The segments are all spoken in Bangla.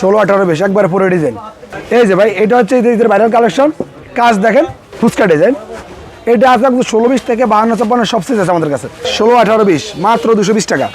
ষোলো, আঠারো, বেশ, একবারে পুরো ডিজাইন এই যে ভাই, এটা হচ্ছে ঈদের ভাইরাল কালেকশন কাজ দেখেন, ফুচকা ডিজাইন এটা আছে একদম ষোলো, বিশ থেকে বাহান্ন, ছাপ্পান্ন, সব সিজ আছে আমাদের কাছে। ষোলো, আঠারো, বিশ, মাত্র দুশো বিশ টাকা।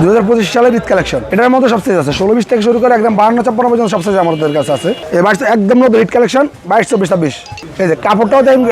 দু হাজার পঁচিশ সালের ঈদ কালেকশন এটার মধ্যে সব সিজ আছে। ষোলো, বিশ থেকে শুরু করে একদম বাহান্ন, ছাপ্পান্ন পর্যন্ত সব সিজ আমাদের কাছে আছে। এবার একদম নতুন ঈদ কালেকশন বাইশ, চব্বিশ, ছাব্বিশ। এই যে কাপড়টাও দেখেন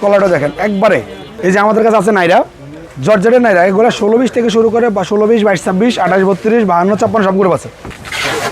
কলারটাও দেখেন। একবারে, এই যে আমাদের কাছে আছে নাইরা। জর্জেটের নাইরা। এগুলো ষোলো, বিশ থেকে শুরু করে বা ষোলো, বিশ, বাইশ, ছাব্বিশ, আঠাশ, বত্রিশ, বাহান্ন, ছাপ্পান্ন সব গ্রুপ আছে।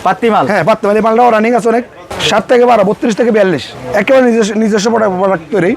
পাত্তি মাল হ্যাঁ বাত্তাবাদী মালটাও রানিং আছে অনেক। সাত থেকে বারো বত্রিশ থেকে বিয়াল্লিশ। একেবারে নিজস্ব নিজস্ব প্রোডাক্ট তৈরি।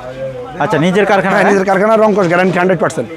আচ্ছা নিজের কারখানা হ্যাঁ নিজের কারখানার রঙ্কশ গ্যারান্টি হান্ড্রেড পার্সেন্ট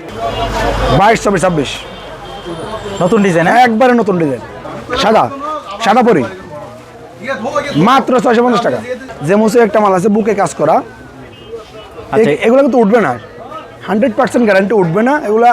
বাইশ চব্বিশ ছাব্বিশ। নতুন ডিজাইন একবারে নতুন ডিজাইন সাদা সাদা পরি। মাত্র ছয়শো পঞ্চাশ টাকা। যে মুসে একটা মাল আছে বুকে কাজ করা। আচ্ছা। এগুলো কিন্তু উঠবে না। হান্ড্রেড পার্সেন্ট গ্যারান্টি উঠবে না। এগুলা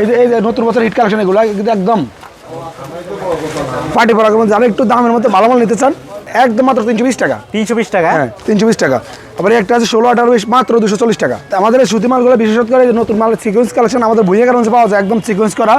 এই যে এই যে নতুন বছর হিট কালেকশন এগুলো কিন্তু একদম পার্টি পরা যারা একটু দামের মধ্যে ভালো মাল নিতে চান একদম মাত্র তিনশো বিশ টাকা। তিনশো বিশ টাকা? হ্যাঁ তিনশো বিশ টাকা। আবার একটা আছে ষোলো আঠারো বিশ মাত্র দুশো চল্লিশ টাকা। আমাদের সুতি মালগুলো বিশেষত করে নতুন মালের সিকোয়েন্স কালেকশন আমাদের ভুইয়া কারণে পাওয়া যায় একদম সিকোয়েন্স করা।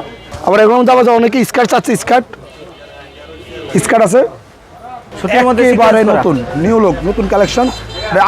আবার এগুলোর মধ্যে আবার অনেকে স্কার্ট চাচ্ছে স্কার্ট। স্কার্ট আছে। সুতির মধ্যে একেবারে নতুন নিউ লুক নতুন কালেকশন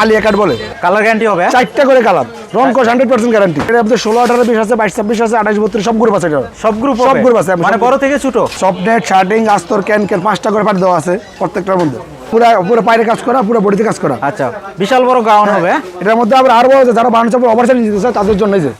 আলিয়া কাট বলে। কালার গ্যারান্টি হবে হ্যাঁ? চারটা করে কালার রং হান্ড্রেড পার্সেন্ট গ্যারান্টি এটা ষোলো আঠারো বিশ আছে বাইশ ছাব্বিশ আছে আঠাশ বত্রিশ সব গ্রুপ আছে সব গ্রুপ সব group আছে, মানে বড় থেকে ছোট। সফট নেট শার্টিং আস্তর ক্যান ক্যান পাঁচটা করে দেওয়া আছে প্রত্যেকটার মধ্যে। পুরো পুরো পায়ের কাজ করা পুরো বডিতে কাজ করা। আচ্ছা বিশাল বড় গাউন হবে। হ্যাঁ? এটার মধ্যে আবার আরও যারা চাপড় চায় তাদের জন্য যে।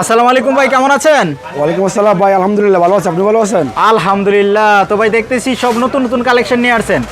আসসালামু আলাইকুম ভাই কেমন আছেন? ওয়ালাইকুম আসসালাম ভাই আলহামদুলিল্লাহ ভালো আছে আপনি ভালো আছেন? আলহামদুলিল্লাহ তো ভাই দেখতেছি সব নতুন নতুন কালেকশন নিয়ে আসছেন।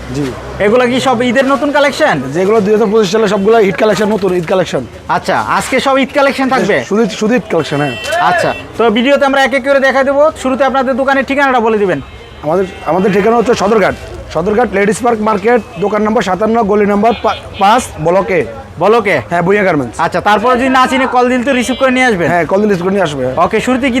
জি। এগুলো কি সব ঈদের নতুন কালেকশন যেগুলো দুই হাজার পঁচিশ সালে সবগুলো ঈদ কালেকশন নতুন ঈদ কালেকশন আচ্ছা আজকে সব ঈদ কালেকশন থাকবে? শুধু শুধু ঈদ কালেকশন হ্যাঁ। আচ্ছা তো ভিডিওতে আমরা এক এক করে দেখা দেবো। শুরুতে আপনাদের দোকানের ঠিকানাটা বলে দিবেন। আমাদের আমাদের ঠিকানা হচ্ছে Sadarghat. Sadarghat ladies park market দোকান নম্বর সাতান্ন গলি নম্বর পাঁচ ব্লকে বলোকে হ্যাঁ বুইয়া গার্মেন্টস আচ্ছা তারপরে যদি না চিনে কল দিল তো রিসিভ করে নিয়ে আসবেন। হ্যাঁ কল দিলে করে নিয়ে আসবে। ওকে শুরুতে কি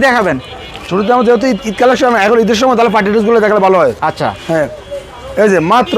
দেখাবেন? শুরুতে আমাদের যেহেতু ঈদ- ঈদ কালেকশন এখন ঈদের সময় তাহলে পার্টি ড্রেসগুলো দেখালে ভালো হয়। আচ্ছা। হ্যাঁ। এই যে মাত্র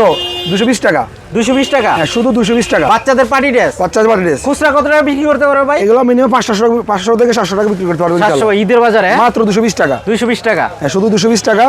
দুশো বিশ টাকা। দুশো বিশ টাকা? হ্যাঁ শুধু দুশো বিশ টাকা। বাচ্চাদের পার্টি ড্রেস? বাচ্চাদের পার্টি ড্রেস। খুচরা কত টাকা বিক্রি করতে পারবে ভাই? এগুলো মিনিমাম পাঁচশো পাঁচশো থেকে সাতশো টাকা বিক্রি করতে পারবেন সাতশো ঈদের বাজারে? মাত্র দুশো বিশ টাকা। দুইশো বিশ টাকা? হ্যাঁ শুধু দুশো বিশ টাকা।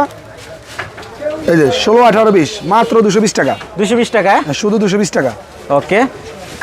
এই যে ষোলো আঠারো বিশ মাত্র দুশো বিশ টাকা। দুইশো বিশ টাকা? হ্যাঁ শুধু দুশো বিশ টাকা। ওকে।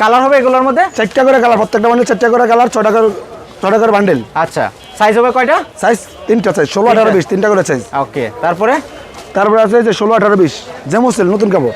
কালার হবে এগুলোর মধ্যে? চারটা করে কালার প্রত্যেকটা বান্ডেল চারটা করে কালার ছটা করে ছটা করে বান্ডেল আচ্ছা। সাইজ হবে কয়টা? সাইজ তিনটা সাইজ ষোলো আঠারো বিশ তিনটা করে সাইজ ওকে তারপরে? তারপরে আছে যে ষোলো আঠারো বিশ। যেমন নতুন কাপড়।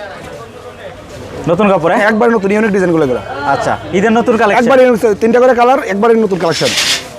নতুন কাপড় হ্যাঁ? একবারে নতুন ইউনিক ডিজাইনগুলো এগুলো। আচ্ছা ঈদের নতুন কালেকশন একবারে তিনটা করে কালার একবারে নতুন কালেকশন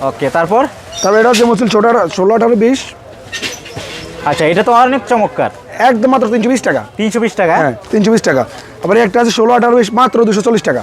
ওকে তারপর? তারপরে এটা হচ্ছে মুসলিম ছোটো ষোলো আঠারো বিশ। আচ্ছা এটা তো অনেক চমৎকার। একদম মাত্র তিনশো বিশ টাকা। তিনশো বিশ টাকা? হ্যাঁ তিনশো বিশ টাকা। আবার একটা আছে ষোলো আঠারো বিশ মাত্র দুশো চল্লিশ টাকা।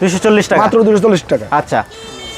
দুশো চল্লিশ টাকা? মাত্র দুশো চল্লিশ টাকা। আচ্ছা।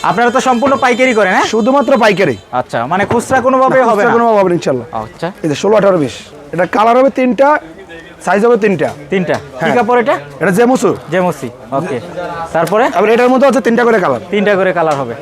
আপনারা তো সম্পূর্ণ পাইকারি করেন হ্যাঁ? শুধুমাত্র পাইকারি। আচ্ছা মানে খুচরা কোনোভাবে হবে না? কোনো হবে ইনশাল্লাহ। আচ্ছা। এই যে ষোলো আঠারো বিশ। এটা কালার হবে তিনটা সাইজ হবে তিনটা। তিনটা। কি হ্যাঁ। কাপড় এটা? এটা জেমুসু জেমসি ওকে। তারপরে? আবার এটার মধ্যে হচ্ছে তিনটা করে কালার তিনটা করে কালার হবে।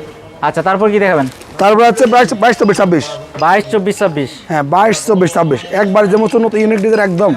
আচ্ছা তারপর কি দেখাবেন? তারপর হচ্ছে বাইশ বাইশ চব্বিশ ছাব্বিশ। বাইশ চব্বিশ ছাব্বিশ। হ্যাঁ বাইশ চব্বিশ ছাব্বিশ। একবার জেমুসু নতুন ইউনিক ডিজাইন একদম।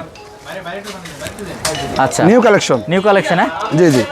আচ্ছা। নিউ কালেকশন নিউ কালেকশন হ্যাঁ? জি জি।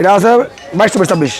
এটা আছে বাইশ চব্বিশ ছাব্বিশ।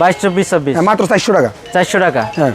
বাইশ চব্বিশ হ্যাঁ মাত্র চারশো টাকা। চারশো টাকা। হ্যাঁ।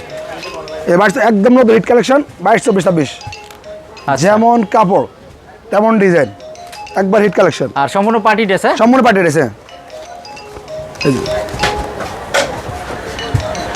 বাইশ একদম নতুন হিট কালেকশন বাইশ চব্বিশ ছাব্বিশ। আচ্ছা। যেমন কাপড় তেমন ডিজাইন একবার হিট কালেকশন আর সম্পূর্ণ পার্টি ড্রেস হ্যাঁ? সম্পূর্ণ পার্টি রয়েছে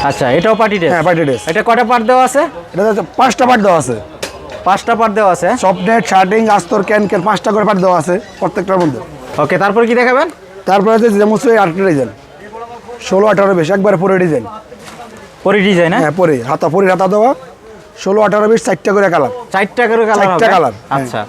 আচ্ছা এটাও পার্টি ড্রেস? হ্যাঁ পার্টি ড্রেস। এটা কটা পার্ট দেওয়া আছে? এটা হচ্ছে পাঁচটা পার্ট দেওয়া আছে। পাঁচটা পার্ট দেওয়া আছে সফট নেট শার্টিং আস্তর ক্যান ক্যান পাঁচটা করে পার্ট দেওয়া আছে প্রত্যেকটার মধ্যে। ওকে তারপর কি দেখাবেন? তারপরে হচ্ছে যেমন আরেকটা ডিজাইন ষোলো আঠারো বেশ একবারে পরে ডিজাইন। পরে ডিজাইন হ্যাঁ? হ্যাঁ পরে। হাতা পরে হাতা দেওয়া। ষোলো আঠারো বিশ চারটা করে কালার। চারটা করে কালার চারটা colour, হ্যাঁ। আচ্ছা।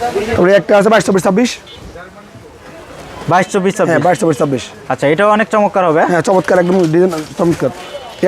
তারপরে একটা আছে বাইশ চব্বিশ ছাব্বিশ। বাইশ চব্বিশ হ্যাঁ বাইশ চব্বিশ ছাব্বিশ। আচ্ছা এটাও অনেক চমৎকার হবে হ্যাঁ? চমৎকার একদম ডিজাইন চমৎকার।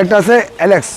একটা আছে অ্যালেক্স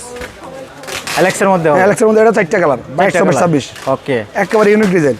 অ্যালেক্সের মধ্যে অ্যালেক্সের মধ্যে এটা চারটা কালার বাইশ চব্বিশ ছাব্বিশ। ওকে। একেবারে ইউনিক ডিজাইন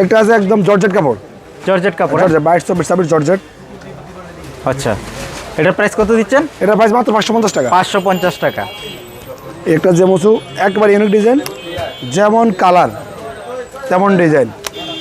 একটা আছে একদম জর্জেট কাপড়। জর্জেট কাপড় হ্যাঁ? বাইশ চব্বিশ ছাব্বিশ জর্জেট। আচ্ছা এটার প্রাইস কত দিচ্ছেন? এটা প্রাইস মাত্র পাঁচশো পঞ্চাশ টাকা। পাঁচশো পঞ্চাশ টাকা। একটা জেমসু একবার ইউনিক ডিজাইন যেমন কালার তেমন ডিজাইন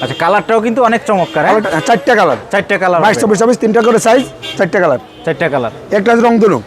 আচ্ছা কালারটাও কিন্তু অনেক চমৎকার হ্যাঁ? চারটা কালার চারটা কালার বাইশ চব্বিশ ছাব্বিশ তিনটা করে সাইজ চারটা কালার চারটা কালার একটা আছে রংধনু।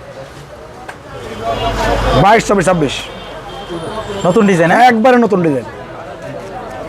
বাইশ চব্বিশ ছাব্বিশ। নতুন ডিজাইন হ্যাঁ? একবারে নতুন ডিজাইন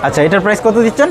আচ্ছা এটার প্রাইস কত দিচ্ছেন?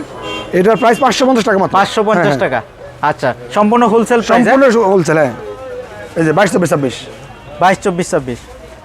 এটার প্রাইস পাঁচশো পঞ্চাশ টাকা মাত্র। পাঁচশো পঞ্চাশ হ্যাঁ, টাকা। আচ্ছা সম্পূর্ণ হোলসেল সম্পূর্ণ হোলসেল হ্যাঁ। এই যে বাইশ চব্বিশ ছাব্বিশ। বাইশ চব্বিশ ছাব্বিশ।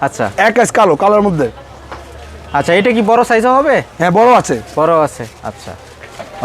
আচ্ছা। এক আইস কালো কালোর মধ্যে। আচ্ছা এটা কি বড় সাইজও হবে? হ্যাঁ বড় আছে। বড় আছে আচ্ছা।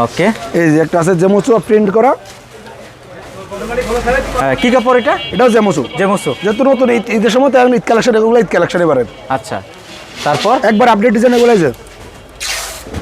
ওকে। এই যে একটা আছে জেমুচু প্রিন্ট করা। কি কাপড় এটা? এটাও জেমুচু জেমুসু। যেহেতু নতুন ঈদের সময় তো ঈদ কালেকশন এগুলো ঈদ কালেকশন এবারে আচ্ছা। তারপর? একবার আপডেট ডিজাইন এগুলো যে।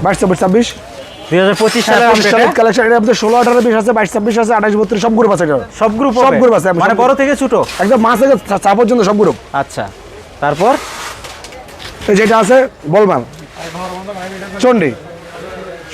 বাইশ চব্বিশ ছাব্বিশ। হ্যাঁ, সালের কালেকশন মধ্যে আছে বাইশ ছাব্বিশ আছে আঠাশ বত্রিশ সব গ্রুপ আছে সব গ্রুপ সব group আছে, মানে বড় থেকে ছোট? একদম মাছ থেকে চা- চা পর্যন্ত সব গ্রুপ আচ্ছা তারপর? যেটা আছে চন্ডি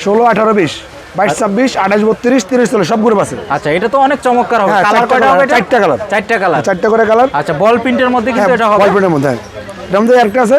ষোলো আঠারো বিশ বাইশ ছাব্বিশ আঠাশ বত্রিশ তিরিশ চল্লিশ সব গ্রুপ আছে। আচ্ছা এটা তো অনেক চমৎকার হবে। হ্যাঁ, কালার চারটা কয়টা হবে চারটা colour। চারটা কালার চারটে করে কালার আচ্ছা বল প্রিন্টের মধ্যে হ্যাঁ কিন্তু এটা হবে। গল্পের মধ্যে হ্যাঁ। এটার মধ্যে একটা আছে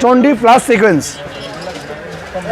চন্ডি প্লাস সিকোয়েন্স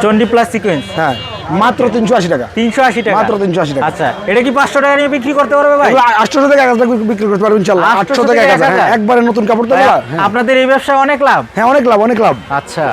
চন্ডি প্লাস সিকোয়েন্স হ্যাঁ। মাত্র তিনশো আশি টাকা। তিনশো আশি টাকা। মাত্র 380 টাকা। আচ্ছা এটা কি পাঁচশো টাকা নিয়ে বিক্রি করতে পারবে ভাই? এগুলো আটশো থেকে এক হাজার বিক্রি করতে পারবেন ইনশাল্লাহ। আটশো থেকে এক হাজার হ্যাঁ, একবারে নতুন কাপড় তো এগুলা। হ্যাঁ। আপনাদের এই ব্যবসায় অনেক লাভ? হ্যাঁ অনেক লাভ অনেক লাভ। আচ্ছা।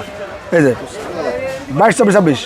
এই যে বাইশ চব্বিশ ছাব্বিশ।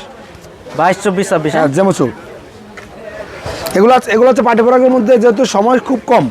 বাইশ চব্বিশ ছাব্বিশ হ্যাঁ? জেমসু এগুলো আছে- এগুলো হচ্ছে পাটি পরাগের মধ্যে যেহেতু সময় খুব কম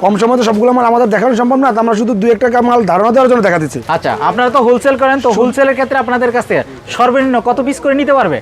কম সময় তো সবগুলো মাল আমাদের দেখানো সম্ভব না আমরা শুধু দুই একটা মাল ধারণা দেওয়ার জন্য দেখা দিচ্ছি আচ্ছা আপনারা তো হোলসেল করেন তো হোলসেলের ক্ষেত্রে আপনাদের কাছ থেকে সর্বনিম্ন কত পিস করে নিতে পারবে?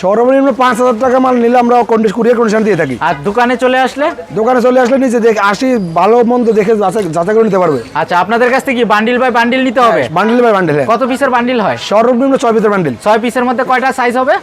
সর্বনিম্ন পাঁচ হাজার টাকা মাল নিলে আমরা কন্ডিশ কুরিয়ার কন্ডিশন দিয়ে থাকি। আর দোকানে চলে আসলে? দোকানে চলে আসলে নিচে দেখে আসি ভালো মন্দ দেখে যাচাই করে নিতে পারবে। আচ্ছা আপনাদের কাছ থেকে কি বান্ডিল বাই বান্ডিল নিতে হবে? বান্ডিল বাই বান্ডিল কত পিসের বান্ডিল হয়? সর্বনিম্ন ছয় পিসের বান্ডিল ছয় পিসের মধ্যে কয়টা সাইজ হবে?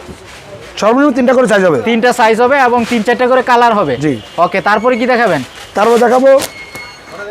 সর্বনিম্ন তিনটা করে সাইজ হবে। তিনটা সাইজ হবে এবং তিন চারটা করে কালার হবে। জি। ওকে তারপরে কি দেখাবেন? তারপর দেখাবো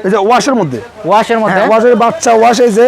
এই যে ওয়াশের মধ্যে। ওয়াশের মধ্যে? হ্যাঁ ওয়াশের বাচ্চা ওয়াশ এই যে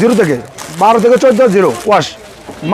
জিরো থেকে বারো থেকে চোদ্দ জিরো ওয়াশ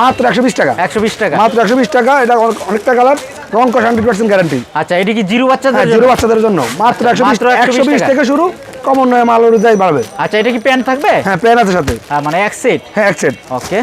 মাত্র একশো বিশ টাকা। একশো বিশ টাকা। মাত্র একশো বিশ টাকা এটা অনেকটা কালার রং কষ হান্ড্রেড পার্সেন্ট গ্যারান্টি আচ্ছা এটি কি জিরো বাচ্চাদের হ্যাঁ জিরো বাচ্চাদের জন্য। মাত্র একশো বিশ একশো বিশ থেকে শুরু কমন নয় মাল অনুযায়ী বাড়বে। আচ্ছা এটা কি প্যান্ট থাকবে? হ্যাঁ প্যান আছে সাথে। আহ, মানে এক সেট হ্যাঁ এক সেট ওকে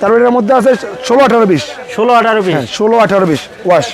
তারপরে এর মধ্যে আছে ষোলো আঠারো বিশ। ষোলো আঠারো বিশ? হ্যাঁ ষোলো আঠারো বিশ। ওয়াশ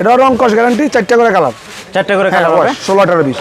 এটা রং কষ গ্যারান্টি চারটা করে কালার চারটে করে হ্যাঁ কালার ওয়াশ ষোলো আঠারো বিশ।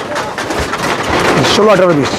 ষোলো আঠারো বিশ।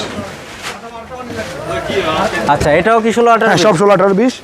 আচ্ছা এটাও কি ষোলো আঠারো হ্যাঁ সব ষোলো আঠারো বিশ।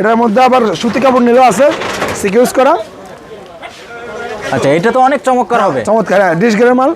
এটার মধ্যে আবার সুতি কাপড় নিলেও আছে সিকিউজ করা। আচ্ছা এটা তো অনেক চমৎকার হবে। চমৎকার হ্যাঁ ডিশ গেরের মাল।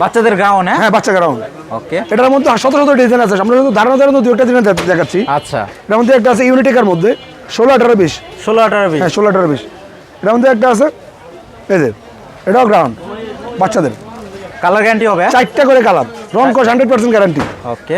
বাচ্চাদের গাউন হ্যাঁ? হ্যাঁ বাচ্চা গ্রাউন্ড ওকে এটার মধ্যে শত শত ডিজাইন আছে। আমরা শুধু ধারণা ধারণা দু একটা ডিজাইন দেখাচ্ছি। আচ্ছা। এটার মধ্যে একটা আছে ইউনিটেকার মধ্যে ষোলো আঠারো বিশ। ষোলো আঠারো বিশ। হ্যাঁ ষোলো আঠারো বিশ। এটার মধ্যে একটা আছে এই যে এটাও গ্রাউন্ড বাচ্চাদের। কালার গ্যারান্টি হবে চারটা করে কালার রং কস হান্ড্রেড পার্সেন্ট গ্যারান্টি ওকে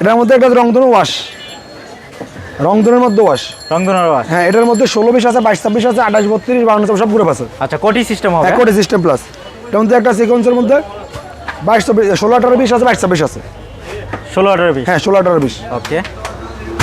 এটার মধ্যে একটা রংধনু ওয়াশ রংধনুর মধ্যে ওয়াশ। রংধনের ওয়াশ। হ্যাঁ এটার মধ্যে ষোলো বিশ আছে বাইশ ছাব্বিশ আছে আঠাশ বত্রিশ বাউন্ন সব গ্রুপ আছে আচ্ছা কোটি সিস্টেম হবে কোটি সিস্টেম প্লাস এটার মধ্যে একটা সিকোয়েন্সের মধ্যে বাইশ চব্বিশ ষোলো আঠারো বিশ আছে বাইশ ছাব্বিশ আছে। ষোলো আঠারো বিশ? হ্যাঁ ষোলো আঠারো বিশ। ওকে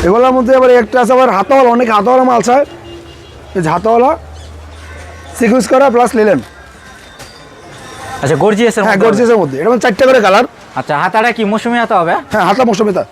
এগুলোর মধ্যে আবার একটা আছে আবার হাতাওয়ালা অনেক হাতাওয়ালা মাল চায় এই হাতাওয়ালা সিকুয়েন্স করা প্লাস লিলেন আচ্ছা গর্জিয়াসের হ্যাঁ। গর্জিয়াসের মধ্যে। এটা মানে চারটে করে কালার আচ্ছা হাতাটা কি মৌসুমি হাতা হবে? হ্যাঁ হাতা মৌসুমিতা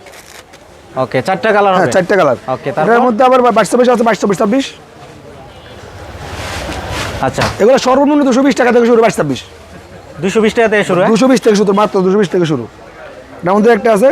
ওকে চারটা কালার হ্যাঁ হবে। চারটে কালার ওকে মধ্যে আবার বাইশ ছাব্বিশ আছে বাইশ চব্বিশ ছাব্বিশ। আচ্ছা। এগুলো সর্বনিম্ন দুশো বিশ টাকা থেকে শুরু বাইশ ছাব্বিশ। দুশো বিশ টাকা থেকে শুরু হ্যাঁ? দুশো বিশ থেকে শুরু মাত্র দুশো বিশ থেকে শুরু। একটা আছে।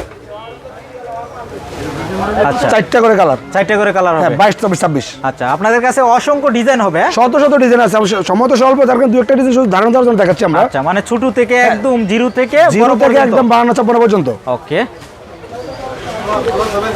আচ্ছা। চারটা করে কালার চারটা করে কালার হ্যাঁ হবে। বাইশ চব্বিশ ছাব্বিশ। আচ্ছা আপনাদের কাছে অসংখ্য ডিজাইন হবে? শত শত ডিজাইন আছে অবশ্য সময় তো স্বল্প তার কারণে দু একটা ডিজাইন শুধু ধারণা দেওয়ার দেখাচ্ছি আমরা। আচ্ছা মানে ছোট থেকে একদম জিরো থেকে জিরো থেকে একদম ছাপ্পান্ন পর্যন্ত। ওকে।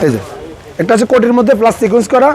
এই যে একটা আছে কোটির মধ্যে প্লাস সিকোয়েন্স করা।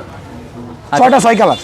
ছয়টা ছয় কালার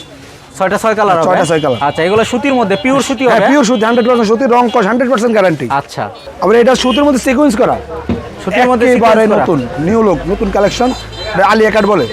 ছয়টা ছয় কালার ছয়টা ছয় colour। আচ্ছা এগুলো সুতির মধ্যে পিওর সুতি হ্যাঁ হবে? পিওর সুতি হান্ড্রেড পার্সেন্ট সুতি রং কস হান্ড্রেড পার্সেন্ট গ্যারান্টি আচ্ছা। আবার এটা সুতির মধ্যে সিকোয়েন্স করা। সুতির মধ্যে একেবারে নতুন নিউ লুক নতুন কালেকশন আলিয়া কাট বলে।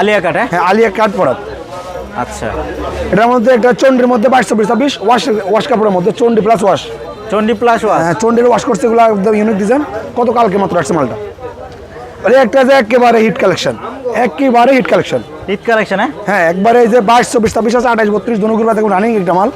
আলিয়া কাট হ্যাঁ? হ্যাঁ আলিয়া কাট পরা আচ্ছা। এটার মধ্যে একটা চন্ডির মধ্যে বাইশ চব্বিশ ছাব্বিশ ওয়াশ ওয়াশ কাপড়ের মধ্যে চন্ডি প্লাস ওয়াশ চন্ডি প্লাস ওয়াশ হ্যাঁ চন্ডির ওয়াশ করছে এগুলো একদম ইউনিক ডিজাইন কত কালকে মাত্র আসছে মালটা? একটা যে একেবারে হিট কালেকশন একেবারে হিট কালেকশন ঈদ কালেকশন হ্যাঁ? একবারে এই যে বাইশ চব্বিশ ছাব্বিশ আছে আঠাশ বত্রিশ ধনুকুর বাদে রানিং একটা মাল।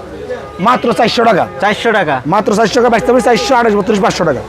মাত্র চারশো টাকা। চারশো টাকা। মাত্র চারশো টাকা বাইশ ছাব্বিশ চারশো আঠাশ বত্রিশ পাঁচশো টাকা।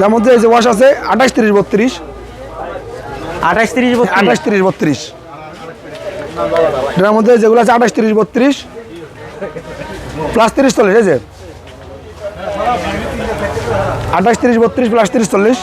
তার মধ্যে এই যে ওয়াশ আছে আঠাশ তিরিশ বত্রিশ। আঠাশ তিরিশ আঠাশ তিরিশ বত্রিশ। এটার মধ্যে যেগুলো আছে আঠাশ তিরিশ বত্রিশ। প্লাস তিরিশ চল্লিশ এই যে। আঠাশ তিরিশ বত্রিশ প্লাস তিরিশ চল্লিশ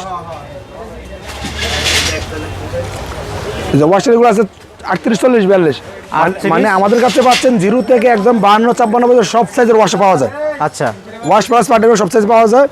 এই যে ওয়াশের এগুলো আছে আটত্রিশ চল্লিশ বিয়াল্লিশ। আটত্রিশ? মানে আমাদের কাছে পাচ্ছেন জিরো থেকে একদম বাহান্ন ছাপ্পান্ন পর্যন্ত সব সাইজের ওয়াশ পাওয়া যায়। আচ্ছা। ওয়াশ প্লাস পার্টের সব সাইজ পাওয়া যায়।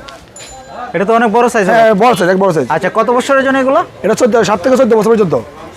এটা তো অনেক বড় সাইজ হ্যাঁ, বড় সাইজ এক বড় সাইজ আচ্ছা কত বছরের জন্য এগুলো? এটা চোদ্দ সাত থেকে চোদ্দ বছর পর্যন্ত।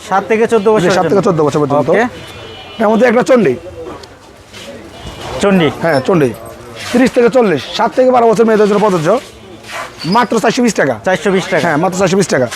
সাত থেকে চোদ্দ বছর সাত থেকে চোদ্দ বছর পর্যন্ত। এর মধ্যে একটা চন্ডি চন্ডি হ্যাঁ চন্ডি তিরিশ থেকে চল্লিশ সাত থেকে বারো বছর মেয়েদের জন্য প্রযোজ্য। মাত্র চারশো বিশ টাকা। চারশো বিশ টাকা। হ্যাঁ মাত্র চারশো বিশ টাকা।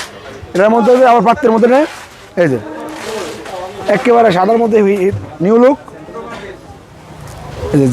এটার মধ্যে আবার প্রাপ্তের মধ্যে এই যে একেবারে সাদার মধ্যে নিউ লুক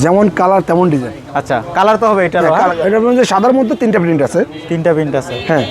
যেমন কালার তেমন ডিজাইন আচ্ছা কালার তো হবে এটা এটার মধ্যে সাদার মধ্যে তিনটা প্রিন্ট আছে। তিনটা প্রিন্ট আছে। হ্যাঁ।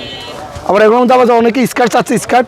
আবার এগুলোর মধ্যে আবার অনেকে স্কার্ট চাচ্ছে স্কার্ট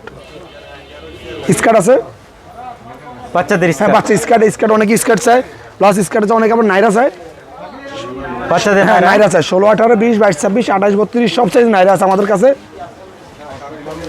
স্কার্ট আছে। বাচ্চাদের হ্যাঁ স্কার্ট বাচ্চা স্কার্ট স্কার্ট অনেকে স্কার্ট চায়। প্লাস স্কার্ট আছে অনেকে আবার নাইরা চায়। বাচ্চাদের হ্যাঁ নাইরা। নাইরা চায়। ষোলো আঠারো বিশ বাইশ ছাব্বিশ আঠাশ বত্রিশ সব সাইজ নাইরা আছে আমাদের কাছে।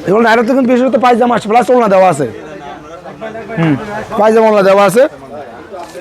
এগুলো নাইরাতে কিন্তু বিশেষত পায়জামা আছে প্লাস ওলনা দেওয়া আছে। হুম পায়জামা ওলনা দেওয়া আছে।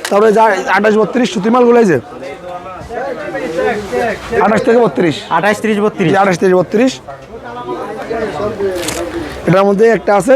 তারপরে যা আঠাশ বত্রিশ সুতি মালগুলো যে। আঠাশ থেকে বত্রিশ। আঠাশ ত্রিশ বত্রিশ। আঠাশ থেকে বত্রিশ। এটার মধ্যে একটা আছে।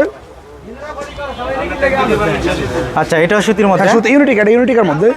আচ্ছা এটাও সুতির মধ্যে? হ্যাঁ সুতি ইউনিটিক এটা ইউনিটিকের মধ্যে।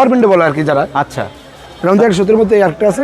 অরবিন্ডে বলে আর কি যারা। আচ্ছা। এর মধ্যে সুতির মধ্যে একটা আছে।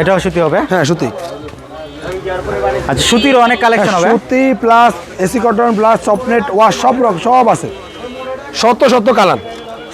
এটাও সুতি হবে? হ্যাঁ সুতি। আচ্ছা সুতির অনেক কালেকশন হবে। সুতি প্লাস এসি কটন প্লাস সফটনেট ওয়াশ সব রকম সব আছে। শত শত কালার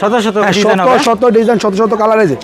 শত শত হ্যাঁ ডিজাইন শত শত ডিজাইন শত শত কালার আছে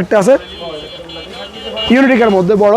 একটা আছে। ইউনিটিকের মধ্যে বড়।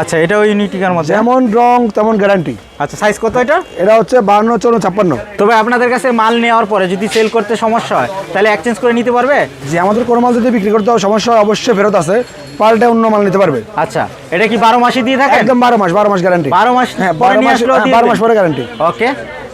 আচ্ছা এটাও ইউনিটিকার মধ্যে? যেমন রং তেমন গ্যারান্টি আচ্ছা সাইজ কত এটা এটা হচ্ছে বান্ন চৌন্ন ছাপ্পান্ন। তবে আপনাদের কাছে মাল নেওয়ার পরে যদি সেল করতে সমস্যা হয় তাহলে এক্সচেঞ্জ করে নিতে পারবে? যে আমাদের কোনো মাল যদি বিক্রি করতে হয় সমস্যা হয়, অবশ্যই ফেরত আছে। পাল্টে অন্য মাল নিতে পারবে। আচ্ছা এটা কি বারো মাসই দিয়ে থাকেন? একদম বারো মাস বারো মাস গ্যারান্টি বারো মাস হ্যাঁ পরে বারো মাস হ্যাঁ, বারো মাস পরে গ্যারান্টি ওকে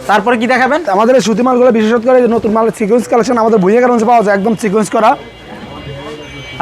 তারপরে কি দেখাবেন? আমাদের সুতি মালগুলো বিশেষত করে নতুন মাল সিকোয়েন্স কালেকশন আমাদের ভুইয়া কারণে পাওয়া যায় একদম সিকোয়েন্স করা।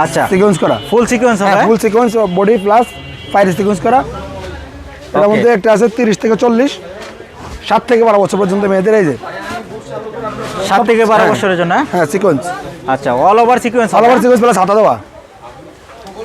আচ্ছা সিকোয়েন্স করা। ফুল সিকোয়েন্স হ্যাঁ full sequence body plus five sequence করা। এর মধ্যে একটা আছে তিরিশ থেকে চল্লিশ। সাত থেকে বারো বছর পর্যন্ত মেয়েদের এই যে। সাত থেকে বারো হ্যাঁ। বছরের জন্য? হ্যাঁ? হ্যাঁ সিকোয়েন্স আচ্ছা all over sequence all over sequence plus হাতা দেওয়া।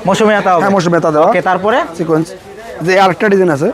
মৌসুমি হবে। হ্যাঁ মৌসুমি হাতা দেওয়া। তারপরে? সিকোয়েন্স যে আরেকটা ডিজাইন আছে।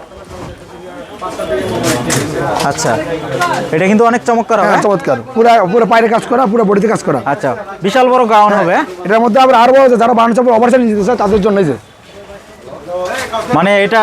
আচ্ছা এটা কিন্তু অনেক চমৎকার হবে। হ্যাঁ চমৎকার। পুরো পুরো পায়ের কাজ করা পুরো বডিতে কাজ করা। আচ্ছা বিশাল বড় গাউন হবে। এটার মধ্যে আবার আরও যারা বানানো চাপড় ওভার সাইজ নিতে চায় তাদের জন্য যে। মানে এটা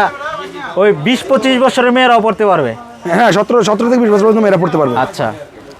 ওই বিশ পঁচিশ বছরের মেয়েরাও পড়তে পারবে। হ্যাঁ সতেরো সতেরো থেকে বিশ বছর পর্যন্ত মেয়েরা পড়তে পারবে। আচ্ছা।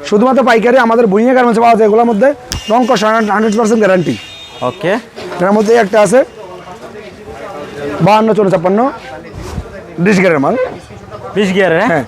শুধুমাত্র পাইকারি আমাদের বইয়ে গার্মেন্টস পাওয়া যায় এগুলোর মধ্যে রং কষ হান্ড্রেড পার্সেন্ট গ্যারান্টি ওকে। এর মধ্যে একটা আছে বাহান্ন চল্লিশ ছাপ্পান্ন বিশ গিয়ারের মাল। বিশ গিয়ারের হ্যাঁ? হ্যাঁ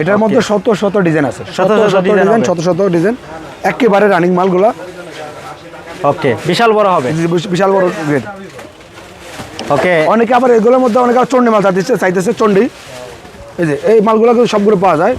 এটার মধ্যে শত শত ডিজাইন আছে। শত শত ডিজাইন শত শত ডিজাইন। একেবারে রানিং মালগুলা। ওকে বিশাল বড় হবে। বিশাল বড় গ্রেড ওকে অনেকে আবার এগুলোর মধ্যে অনেকে চন্ডি মাল চাইতেছে চাইতেছে চন্ডি এই যে এই মালগুলো কিন্তু সবগুলো পাওয়া যায়।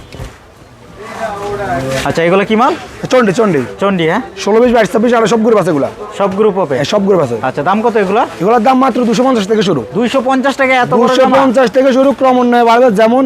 আচ্ছা এগুলো কি মাল? চন্ডি চন্ডি চন্ডি হ্যাঁ? ষোলো বিশ বাইশ ছাব্বিশ আর সব গ্রুপ আছে এগুলা। সব গ্রুপ হবে? হ্যাঁ, সব গ্রুপ আছে। আচ্ছা দাম কত এগুলো? এগুলোর দাম মাত্র দুশো পঞ্চাশ থেকে শুরু। দুইশো পঞ্চাশ টাকা এত দুশো পঞ্চাশ থেকে শুরু ক্রমান্বয়ে বাড়বে যেমন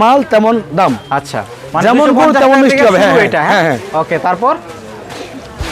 মাল তেমন দাম। আচ্ছা মানে যেমন 250 গুড় তেমন মিষ্টি হবে, হ্যাঁ, এটা হ্যাঁ, হ্যাঁ ওকে তারপর?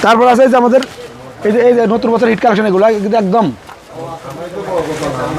তারপর আছে যে আমাদের এই যে এই যে নতুন বছর হিট কালেকশন এগুলো একদম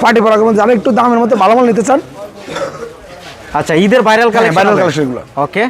পার্টি যারা একটু দামের মধ্যে ভালো মাল নিতে চান। আচ্ছা ঈদের viral collection collection okay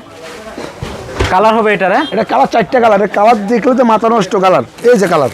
colour হবে এটার হ্যাঁ এটা কালার চারটা কালার কালার দেখলে তো মাথা নষ্ট কালার এই যে কালার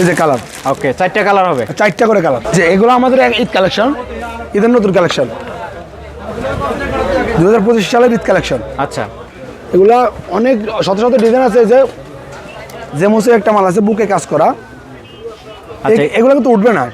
এই যে কালার ওকে চারটা কালার হবে। চারটা করে কালার যে এগুলো আমাদের ঈদ কালেকশন ঈদের নতুন কালেকশন দু হাজার পঁচিশ সালের ঈদ কালেকশন আচ্ছা। এগুলা অনেক শত শত ডিজাইন আছে যে জেমসে একটা মাল আছে বুকে কাজ করা। এগুলো কিন্তু উঠবে না।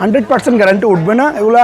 হান্ড্রেড পার্সেন্ট গ্যারান্টি উঠবে না। এগুলা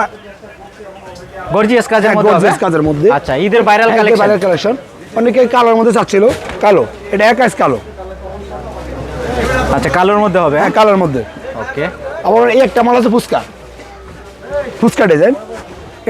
গর্জিয়াস কাজের হ্যাঁ, মধ্যে gorgeous কাজের মধ্যে। আচ্ছা ঈদের ভাইরাল কালেকশন বাইরের কালেকশন অনেকে কালোর মধ্যে চাচ্ছিল। কালো। এটা একাইস কালো। আচ্ছা কালোর মধ্যে হবে হ্যাঁ? কালোর মধ্যে। ওকে। আবার এই একটা মাল আছে ফুচকা। ফুচকা ডিজাইন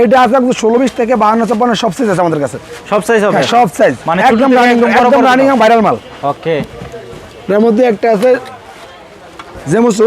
এটা আছে একদম ষোলো বিশ থেকে বাহান্ন ছাপ্পান্ন সব সাইজ আছে আমাদের কাছে। সব সাইজ হবে? হ্যাঁ সব সাইজ মানে একদম রানিং একদম। রানিং ভাইরাল মাল। ওকে। এর মধ্যে একটা আছে জেমুসু।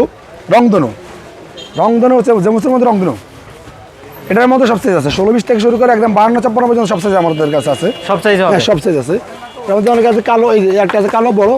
রংধনু। রংধনু হচ্ছে জেমুসুর মধ্যে রংধনু। এটার মধ্যে সব সাইজ আছে। ষোলো বিশ থেকে শুরু করে একদম বাহান্ন ছাপ্পান্ন পর্যন্ত সব সাইজ আমাদের কাছে আছে। সব সাইজ হ্যাঁ সব সাইজ আছে। এর মধ্যে অনেক আছে কালো এই একটা আছে কালো বড়।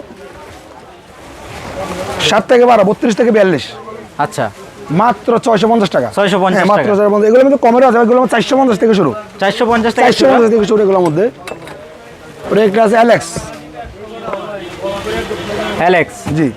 সাত থেকে বারো বত্রিশ থেকে বিয়াল্লিশ। আচ্ছা। মাত্র ছয়শো পঞ্চাশ টাকা। 650 হ্যাঁ, মাত্র ছয়শো পঞ্চাশ। এগুলোর মধ্যে কমেরও আছে এগুলো চারশো পঞ্চাশ থেকে শুরু। চারশো পঞ্চাশ চারশো পঞ্চাশ থেকে শুরু এগুলোর মধ্যে। ওটা একটা আছে অ্যালেক্স অ্যালেক্স জি।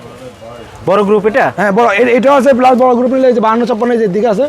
বড় গ্রুপ এটা? হ্যাঁ বড় এটাও আছে প্লাস বড় গ্রুপ নিলে যে বাহান্ন ছাপ্পান্ন এই যে দিকে আছে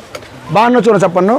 বাহান্ন চৌরা ছাপ্পান্ন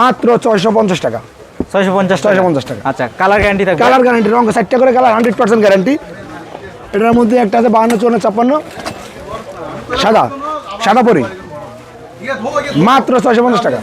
মাত্র ছয়শো পঞ্চাশ টাকা। ছয়শো পঞ্চাশ 650 টাকা। আচ্ছা কালার গ্যারান্টি থাকে কালার গ্যারান্টি রঙ চারটা করে কালার হান্ড্রেড পার্সেন্ট গ্যারান্টি এটার মধ্যে একটা আছে বাহান্ন চৌন্ন ছাপ্পান্ন সাদা সাদা পরি মাত্র ছয়শো পঞ্চাশ টাকা।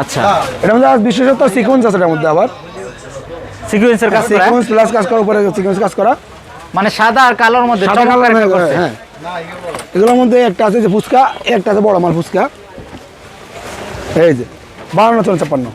আচ্ছা। এটার মধ্যে বিশেষত সিকোয়েন্স আছে এটার মধ্যে আবার। সিকুয়েন্সের কাজ করা? সিকোয়েন্স প্লাস কাজ করার উপরে সিকোয়েন্স কাজ করা। মানে সাদা আর কালোর মধ্যে হ্যাঁ এগুলোর মধ্যে একটা আছে যে ফুচকা একটা আছে বড় মাল ফুচকা। এই যে বাহান্ন চল্লিশ ছাপ্পান্ন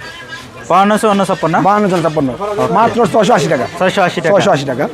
বাউন্নশো উনছাপ্পান্ন বাহান্ন চল্লিশ ছাপ্পান্ন মাত্র ছয়শো আশি টাকা। ছয়শো আশি টাকা। ছয়শো আশি টাকা।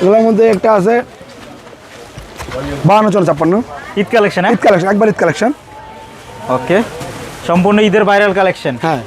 এগুলোর মধ্যে একটা আছে বাহান্ন চল্লিশ ছাপ্পান্ন ঈদ কালেকশন ঈদ কালেকশন একবার ঈদ কালেকশন। ওকে সম্পূর্ণ ঈদের ভাইরাল কালেকশন। হ্যাঁ।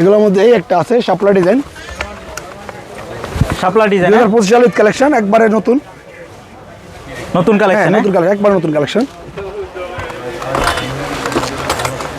এগুলোর মধ্যে এই একটা আছে শাপলা ডিজাইন। শাপলা ডিজাইন হাজার পঁচিশ সালে কালেকশন একবারে নতুন। নতুন হ্যাঁ কালেকশন নতুন কালেকশন একবার নতুন কালেকশন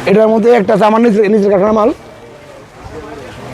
এটার মধ্যে একটা আছে আমার নিজের নিজের কারখানা মাল।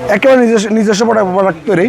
একেবারে নিজস্ব নিজস্ব প্রোডাক্ট তৈরি।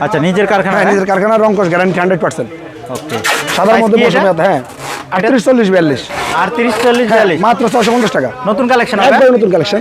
আচ্ছা নিজের কারখানা হ্যাঁ নিজের কারখানা রঙ্কশ গ্যারান্টি হান্ড্রেড পার্সেন্ট ওকে সাদার মধ্যে হাতে, হ্যাঁ। আটত্রিশ চল্লিশ বিয়াল্লিশ। আটত্রিশ চল্লিশ হ্যাঁ বিয়াল্লিশ? মাত্র ছশো পঞ্চাশ টাকা। নতুন কালেকশন একদম নতুন কালেকশন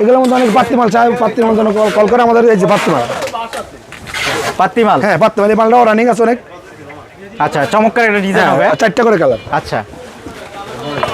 এগুলোর মধ্যে অনেক পাত্তি মাল চায় পাত্তি মাল জন্য কল- করে আমাদের এই যে পাত্তি মাল। পাত্তি মাল হ্যাঁ পাত্তি মাল এই মালটাও রানিং আছে অনেক। আচ্ছা চমৎকার একটা ডিজাইন হ্যাঁ, হবে। চারটা করে কালার আচ্ছা।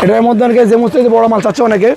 এটার মধ্যে অনেকে যে মুস্তে বড় মাল চাচ্ছে অনেকে।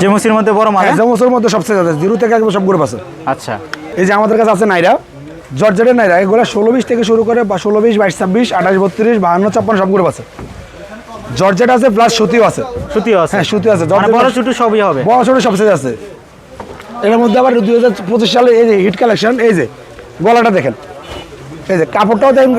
যে মুসির মধ্যে বড় মাল হ্যাঁ হ্যাঁ? জেমসের মধ্যে সবচেয়ে যাচ্ছে জিরো থেকে একদম সব গ্রুপ আছে। আচ্ছা। এই যে আমাদের কাছে আছে নাইরা জর্জেটের নাইরা এগুলো ষোলো বিশ থেকে শুরু করে বা ষোলো বিশ বাইশ ছাব্বিশ আঠাশ বত্রিশ বাহান্ন ছাপ্পান্ন সব গ্রুপ আছে। জর্জেট আছে প্লাস সুতিও আছে। সুতিও আছে। হ্যাঁ সুতি আছে। মানে বড় ছোট সবই হবে। বড় ছোট সবচেয়ে আছে। এর মধ্যে আবার দুই হাজার পঁচিশ সালে এই যে হিট কালেকশন এই যে গলাটা দেখেন এই যে কাপড়টাও দেখেন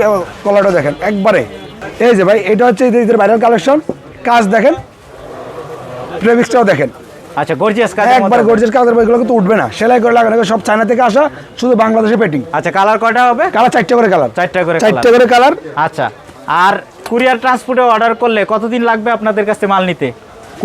গলাটাও দেখেন একবারে। এই যে ভাই এটা হচ্ছে ঈদের বাইরের কালেকশন কাজ দেখেন প্রেমিক্সটাও দেখেন। আচ্ছা গর্জিয়াস কাজ একবার গর্জের কাজের বইগুলো কিন্তু উঠবে না। সেলাই করে লাগানো সব চায়না থেকে আসা শুধু বাংলাদেশে পেটিং আচ্ছা কালার কয়টা হবে? কালার চারটে করে কালার চারটা করে চারটে করে কালার আচ্ছা আর কুরিয়ার ট্রান্সপোর্টে অর্ডার করলে কতদিন লাগবে আপনাদের কাছে মাল নিতে?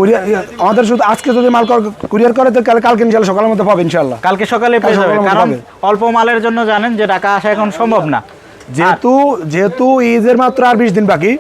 কুরিয়ার আমাদের শুধু আজকে যদি মাল কুরিয়ার করে তো কাল- কালকে ইনশাল্লাহ সকালের মধ্যে পাবে ইনশাল্লাহ কালকে সকালে পেয়ে যাবে কারণ অল্প মালের জন্য জানেন যে ঢাকা আসা এখন সম্ভব না। যেহেতু যেহেতু ঈদের মাত্র আর বিশ দিন বাকি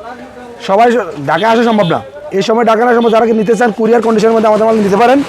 সবাই ঢাকা আসা সম্ভব না। এই সময় ঢাকা না সম্ভব যারা নিতে চান কুরিয়ার কন্ডিশনের মধ্যে আমাদের মাল নিতে পারেন।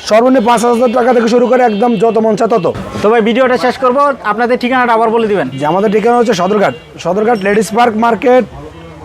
সর্বনিম্ন পাঁচ হাজার টাকা থেকে শুরু করে একদম যত মন চায় তত। তো ভাই ভিডিওটা শেষ করব। আপনাদের ঠিকানাটা আবার বলে দিবেন। যে আমাদের ঠিকানা হচ্ছে Sadarghat. Sadarghat ladies park market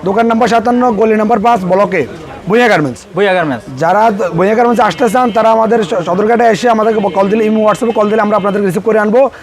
দোকান নাম্বার সাতান্ন গলি নাম্বার পাঁচ ব্লকে বইয়া গার্মেন্টস। বইয়া গার্মেন্টস। যারা বইয়া গার্মেন্টসে আসতে চান তারা আমাদের সদরঘাটে এসে আমাদেরকে কল দিলে ইমো হোয়াটসঅ্যাপে কল দিলে আমরা আপনাদের রিসিভ করে আনব।